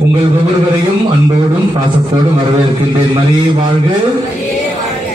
உங்கள் ஒவ்வொருவரையும் அன்போடும் பாசத்தோடும் வரவேற்கின்றேன். மரியே வாழ்க.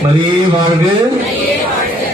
மரியே வாழ்க.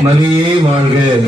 மரியே வாழ்க.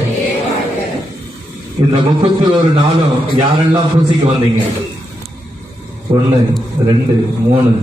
இந்த முப்பத்தி ஒரு நாளும் யாரெல்லாம் பூசிக்கு வந்தீங்க? ஒன்னு ரெண்டு மூணு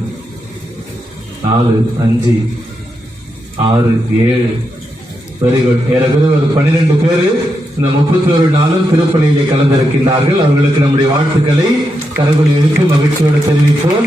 நாலு அஞ்சு ஆறு ஏழு. வெரி குட் ஏறக்குறைய ஒரு பன்னிரெண்டு பேரு இந்த முப்பத்தி ஒரு நாளும் திருப்பலியிலே கலந்திருக்கின்றார்கள். அவர்களுக்கு நம்முடைய வாழ்த்துக்களை கரகுலி எழுப்பி மகிழ்ச்சியோடு தெரிவிப்போம்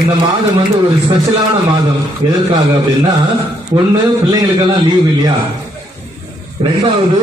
இந்த மாதம் வந்து ஒரு ஸ்பெஷலான மாதம். எதற்காக அப்படின்னா ஒண்ணு பிள்ளைங்களுக்கெல்லாம் லீவ் இல்லையா? ரெண்டாவது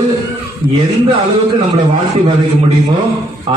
எந்த அளவுக்கு நம்மளை வாட்டி வதைக்க முடியுமோ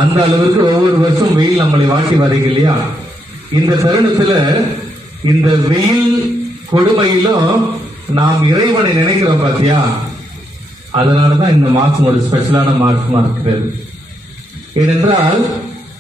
அந்த அளவுக்கு ஒவ்வொரு வருஷம் வெயில் நம்மளை வாட்டி வதைக்க இல்லையா? இந்த தருணத்துல இந்த வெயில் கொடுமையிலும் நாம் இறைவனை நினைக்கிறோம் பாத்தியா? அதனாலதான் இந்த மாசம் ஒரு ஸ்பெஷலான மாசமா இருக்கிறது ஏனென்றால்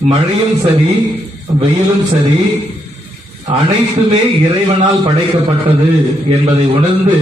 மழையும் சரி வெயிலும் சரி அனைத்துமே இறைவனால் படைக்கப்பட்டது என்பதை உணர்ந்து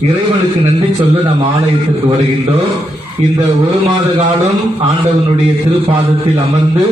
இறைவனுக்கு நன்றி சொல்ல நாம் ஆலயத்திற்கு வருகின்றோம். இந்த ஒரு மாத காலம் ஆண்டவனுடைய திருப்பாதத்தில் அமர்ந்து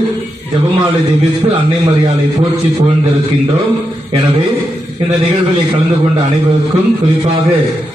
ஜெபமாலை ஜெபித்து அன்னை மரியாதை போற்றி புகழ்ந்திருக்கின்றோம். எனவே இந்த நிகழ்வில் கலந்து கொண்ட அனைவருக்கும் குறிப்பாக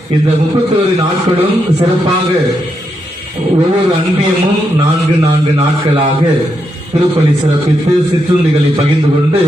இந்த முப்பத்தோரு நாட்களும் சிறப்பாக ஒவ்வொரு அன்பியமும் நான்கு நான்கு நாட்களாக திருப்பலி சிறப்பித்து சிற்றுண்டிகளை பகிர்ந்து கொண்டு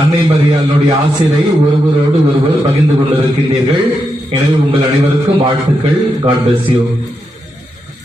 அன்னை மரியாளுடைய ஆசிரை ஒருவரோடு ஒருவர் பகிர்ந்து கொண்டிருக்கின்றீர்கள். எனவே உங்கள் அனைவருக்கும் வாழ்த்துக்கள். காட் பிளஸ் யூ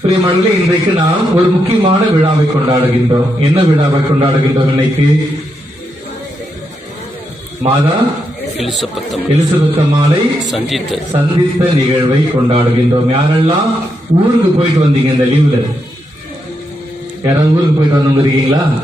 பிரியமானே இன்றைக்கு நாம் ஒரு முக்கியமான விழாவை கொண்டாடுகின்றோம். என்ன விழாவை கொண்டாடுகின்றோம் இன்னைக்கு? மாதா மாலை சந்தித்த சந்தித்த நிகழ்வை கொண்டாடுகின்றோம். யாரெல்லாம் ஊருக்கு போயிட்டு வந்தீங்க இந்த லீவ்ல யாராவது ஊருக்கு போயிட்டு வந்தவங்க இருக்கீங்களா?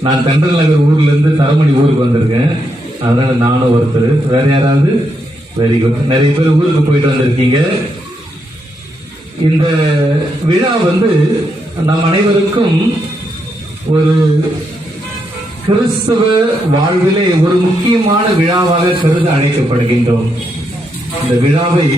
நான் தென்றல் நகர் ஊர்ல இருந்து தரமணி ஊருக்கு வந்திருக்கேன். அதனால நானும் ஒருத்தர். வேற யாராவது? வெரி குட் நிறைய பேர் ஊருக்கு போயிட்டு வந்திருக்கீங்க. இந்த விழா வந்து நம் அனைவருக்கும் ஒரு கிறிஸ்தவ வாழ்விலே ஒரு முக்கியமான விழாவாக கருத அழைக்கப்படுகின்றோம். இந்த விழாவை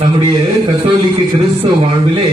நம்முடைய கத்தோலிக்க கிறிஸ்தவ வாழ்விலே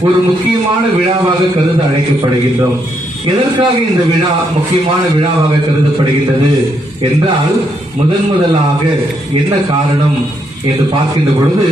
ஒரு முக்கியமான விழாவாக கருத அழைக்கப்படுகின்றோம். எதற்காக இந்த விழா முக்கியமான விழாவாக கருதப்படுகின்றது என்றால் முதன் முதலாக என்ன காரணம் என்று பார்க்கின்ற பொழுது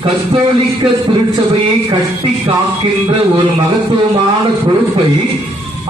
கத்தோலிக்க திருச்சபையை கட்டி காக்கின்ற ஒரு மகத்துவமான பொறுப்பை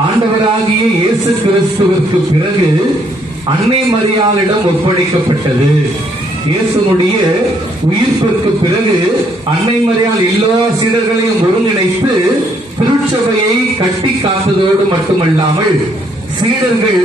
ஆண்டவராகிய இயேசு கிறிஸ்துவிற்கு பிறகு அன்னை மரியாளிடம் ஒப்படைக்கப்பட்டது. இயேசுனுடைய உயிர்ப்பிற்கு பிறகு அன்னை மறையால் எல்லா சீடர்களையும் ஒருங்கிணைத்து திருச்சபையை கட்டி காத்ததோடு மட்டுமல்லாமல் சீடர்கள்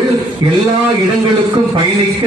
எல்லா இடங்களுக்கும் பயணிக்க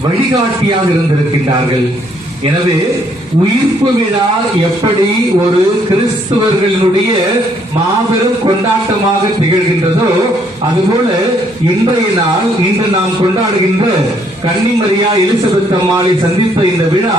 வழிகாட்டியாக இருந்திருக்கின்றார்கள். எனவே உயிர்ப்பு விழா எப்படி ஒரு கிறிஸ்துவர்களுடைய மாபெரும் கொண்டாட்டமாக திகழ்கின்றதோ அதுபோல இன்றைய நாள் இன்று நாம் கொண்டாடுகின்ற கன்னிமரியா எலிசபெத் அம்மாளை சந்தித்த இந்த விழா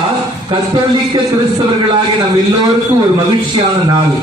கத்தோலிக்க கிறிஸ்தவர்களாகிய நம் எல்லோருக்கும் ஒரு மகிழ்ச்சியான நாள்.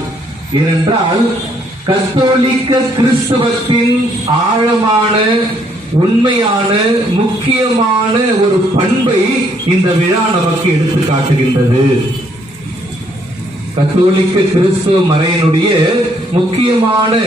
ஏனென்றால் கத்தோலிக்க கிறிஸ்தவத்தின் ஆழமான உண்மையான முக்கியமான ஒரு பண்பை இந்த விழா நமக்கு எடுத்து காட்டுகின்றது. கத்தோலிக்க கிறிஸ்துவ மறையினுடைய முக்கியமான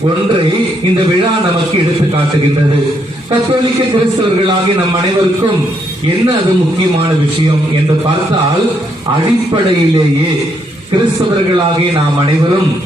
ஒன்றை இந்த விழா நமக்கு எடுத்து காட்டுகின்றது. கத்தோலிக்க கிறிஸ்தவர்களாகிய நம் அனைவருக்கும் என்ன அது முக்கியமான விஷயம் என்று பார்த்தால் அடிப்படையிலேயே கிறிஸ்தவர்களாகிய நாம் அனைவரும்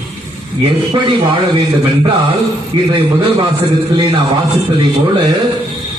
எப்படி வாழ வேண்டும் என்றால் இன்றைய முதல் வாசகத்திலே நான் வாசித்ததை போல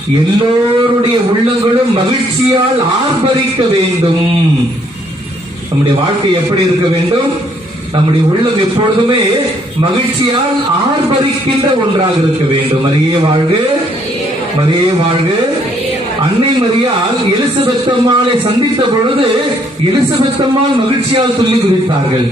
எல்லோருடைய உள்ளங்களும் மகிழ்ச்சியால் ஆர்ப்பரிக்க வேண்டும். நம்முடைய வாழ்க்கை எப்படி இருக்க வேண்டும்? நம்முடைய உள்ளம் எப்பொழுதுமே மகிழ்ச்சியால் ஆர்ப்பரிக்கின்ற ஒன்றாக இருக்க வேண்டும். மரியே வாழ்க. மரியே வாழ்க. அன்னை மரியால் எலிசபெத் அம்மாளை சந்தித்த பொழுது எலிசபெத் அம்மாள் மகிழ்ச்சியால் துள்ளி குதித்தார்கள்.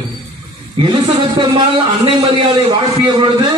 எலிசபெத் அம்மாள் அன்னை மரியாதை வாழ்த்திய பொழுது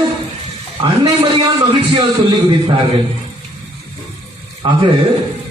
அன்னை மரியால் மகிழ்ச்சியால் சொல்லி குதித்தார்கள். ஆக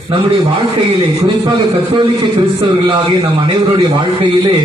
நம்முடைய வாழ்க்கையிலே குறிப்பாக கத்தோலிக்க கிறிஸ்தவர்களாகிய நம் அனைவருடைய வாழ்க்கையிலே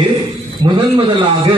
முதன் முதலாக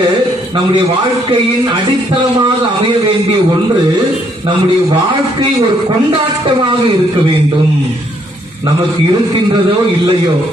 நம்முடைய வாழ்க்கையின் அடித்தளமாக அமைய வேண்டிய ஒன்று நம்முடைய வாழ்க்கை ஒரு கொண்டாட்டமாக இருக்க வேண்டும். நமக்கு இருக்கின்றதோ இல்லையோ?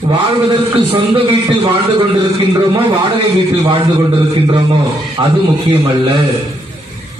வாழ்வதற்கு சொந்த வீட்டில் வாழ்ந்து கொண்டிருக்கின்றோமோ? வாடகை வீட்டில் வாழ்ந்து கொண்டிருக்கின்றோமோ? அது முக்கியமல்ல.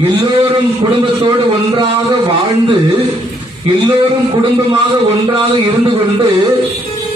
எல்லோரும் குடும்பத்தோடு ஒன்றாக வாழ்ந்து எல்லோரும் குடும்பமாக ஒன்றாக இருந்து கொண்டு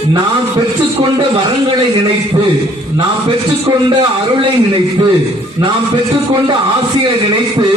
நாம் பெற்றுக்கொண்ட வரங்களை நினைத்து நாம் பெற்றுக்கொண்ட அருளை நினைத்து நாம் பெற்றுக்கொண்ட ஆசையை நினைத்து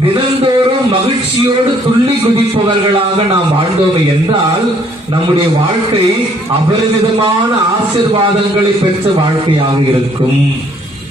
தினந்தோறும் மகிழ்ச்சியோடு துள்ளி குதிப்பவர்களாக நாம் வாழ்ந்தோம் என்றால் நம்முடைய வாழ்க்கை அபரிமிதமான ஆசிர்வாதங்களை பெற்ற வாழ்க்கையாக இருக்கும்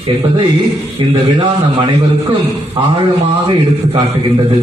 என்பதை இந்த விழா நம் அனைவருக்கும் ஆழமாக எடுத்து காட்டுகின்றது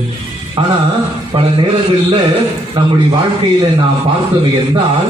ஆனா பல நேரங்களில் நம்முடைய வாழ்க்கையில நாம் பார்த்தது என்றால்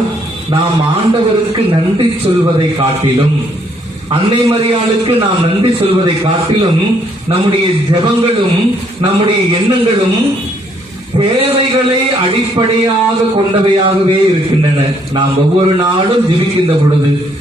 நாம் ஆண்டவருக்கு நன்றி சொல்வதை காட்டிலும் அன்னை மரியாளுக்கு நாம் நன்றி சொல்வதை காட்டிலும் நம்முடைய ஜெபங்களும் நம்முடைய எண்ணங்களும் தேவைகளை அடிப்படையாக கொண்டவையாகவே இருக்கின்றன. நாம் ஒவ்வொரு நாளும் ஜிபிக்கின்ற பொழுது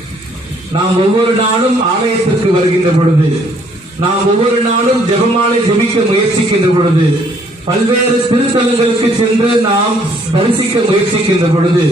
நாம் ஒவ்வொரு நாளும் ஆலயத்திற்கு வருகின்ற பொழுது நாம் ஒவ்வொரு நாளும் ஜெபமாலை ஜபிக்க முயற்சிக்கின்ற பொழுது பல்வேறு திருத்தலங்களுக்கு சென்று நாம் தரிசிக்க முயற்சிக்கின்ற பொழுது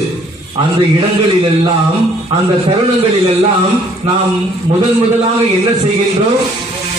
அந்த இடங்களில் எல்லாம் அந்த தருணங்களில் எல்லாம் நாம் முதன் முதலாக என்ன செய்கின்றோம்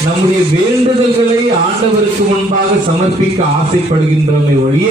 நம்முடைய வேண்டுதல்களை ஆண்டவருக்கு முன்பாக சமர்ப்பிக்க ஆசைப்படுகின்றோமே ஒழிய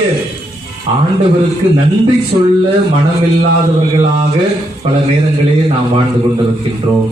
ஆண்டவருக்கு நன்றி சொல்ல மனமில்லாதவர்களாக பல நேரங்களே நாம் வாழ்ந்து கொண்டிருக்கின்றோம்.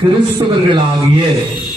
கிறிஸ்தவர்களாகிய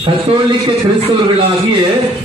கத்தோலிக்க கிறிஸ்தவர்களாகிய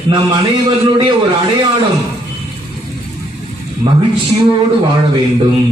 நம் அனைவருடைய ஒரு அடையாளம் மகிழ்ச்சியோடு வாழ வேண்டும்.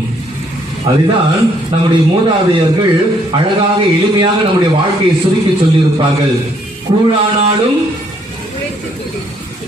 அதுதான் நம்முடைய மூதாதையர்கள் அழகாக எளிமையாக நம்முடைய வாழ்க்கையை சுருக்கி சொல்லியிருப்பார்கள். கூழானாலும்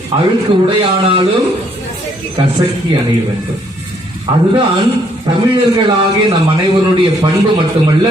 அழுக்கு உடையானாலும் கசக்கி அடைய வேண்டும். அதுதான் தமிழர்களாகிய நம் அனைவருடைய பண்பு மட்டுமல்ல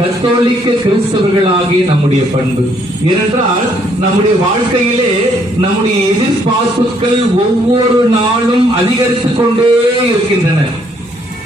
கத்தோலிக்க கிறிஸ்தவர்களாகிய நம்முடைய பண்பு. ஏனென்றால் நம்முடைய வாழ்க்கையிலே நம்முடைய எதிர்பார்ப்புகள் ஒவ்வொரு நாளும் அதிகரித்துக் கொண்டே இருக்கின்றன.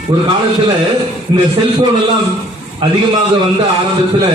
ஒரு காலத்துல இந்த செல்போன் எல்லாம் அதிகமாக வந்த ஆரம்பத்துல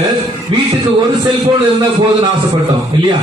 வீட்டுக்கு ஒரு செல்போன் இருந்தா போதுன்னு ஆசைப்பட்டோம் இல்லையா?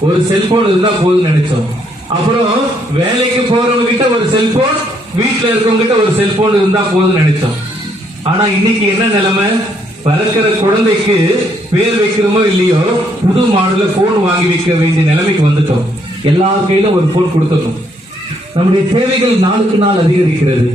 ஒரு செல்போன் இருந்தா போதும்னு நினைச்சோம். அப்புறம் வேலைக்கு போறவங்க கிட்ட ஒரு செல்போன் வீட்டுல இருக்கவங்க கிட்ட ஒரு செல்போன் இருந்தா போதும்னு நினைச்சோம். ஆனா இன்னைக்கு என்ன நிலைமை? பிறக்கிற குழந்தைக்கு பேர் வைக்கிறோமோ இல்லையோ புது மாடல போன் வாங்கி வைக்க வேண்டிய நிலைமைக்கு வந்துட்டோம். எல்லார் கையிலும் ஒரு போன் கொடுத்துட்டோம். நம்முடைய தேவைகள் நாளுக்கு நாள் அதிகரிக்கிறது.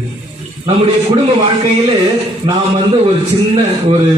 நம்முடைய குடும்ப வாழ்க்கையில நாம் வந்து ஒரு சின்ன ஒரு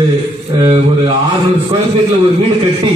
ஒரு 600 ஸ்கொயர் ஃபீட்ல ஒரு வீடு கட்டி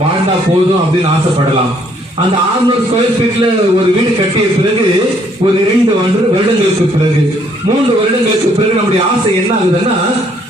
வாழ்ந்தா போதும் அப்படின்னு ஆசைப்படலாம். அந்த 600 ஸ்கொயர் ஃபீட்ல ஒரு வீடு கட்டிய பிறகு ஒரு இரண்டு வருடங்களுக்கு பிறகு மூன்று வருடங்களுக்கு பிறகு நம்முடைய ஆசை என்ன ஆகுதுன்னா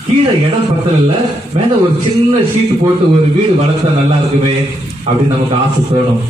கீழே இடம் பத்தல மேல ஒரு சின்ன ஷீட் போட்டு ஒரு வீடு வளர்த்தா நல்லா இருக்குமே அப்படின்னு நமக்கு ஆசை தோணும்.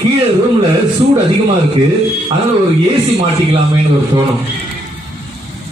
கீழே ரூம்ல சூடு அதிகமா இருக்கு அதனால ஒரு ஏசி மாட்டிக்கலாமேன்னு ஒரு தோணும்.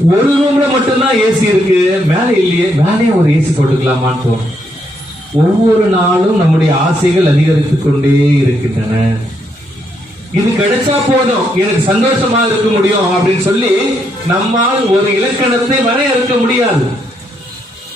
ஒரு ரூம்ல மட்டும்தான் ஏசி இருக்கு மேல இல்லையே மேலே ஒரு ஏசி போட்டுக்கலாமான்னு தோணும். ஒவ்வொரு நாளும் நம்முடைய ஆசைகள் அதிகரித்துக் கொண்டே இருக்கின்றன. இது கிடைச்சா போதும் எனக்கு சந்தோஷமா இருக்க முடியும் அப்படின்னு சொல்லி நம்மால் ஒரு இலக்கணத்தை வரையறுக்க முடியாது.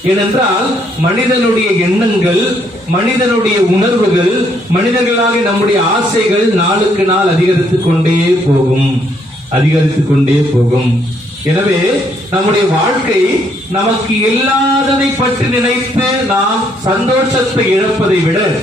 ஏனென்றால் மனிதனுடைய எண்ணங்கள் மனிதனுடைய உணர்வுகள் மனிதர்களாக நம்முடைய ஆசைகள் நாளுக்கு நாள் அதிகரித்துக் கொண்டே போகும். அதிகரித்துக் கொண்டே போகும். எனவே நம்முடைய வாழ்க்கை நமக்கு இல்லாததை பற்றி நினைத்து நாம் சந்தோஷத்தை இழப்பதை விட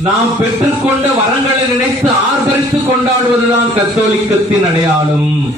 நாம் பெற்றுக்கொண்ட வரங்களை நினைத்து ஆர்ப்பரித்து கொண்டாடுவதுதான் கத்தோலிக்கத்தின் அடையாளம்.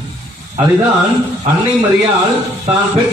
அதுதான் அன்னை மரியால் தான் பெற்று